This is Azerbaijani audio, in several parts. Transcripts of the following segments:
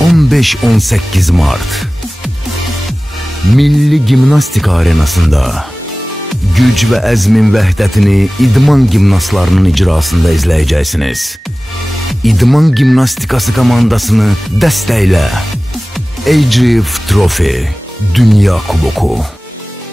15-18 mart Milli Gimnastika Arenasında güc və əzmin vəhdətini idman gimnastlarının icrasında izləyəcəksiniz. İdman gimnastikası komandasını dəstəklə AGF Trophy Dünya Kuboku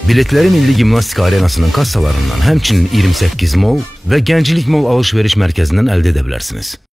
Biletləri Milli Gimnastika Arenasının kassalarından, həmçinin 28 Mall və Gənclik Mall alış-veriş mərkəzindən əldə edə bilərsiniz.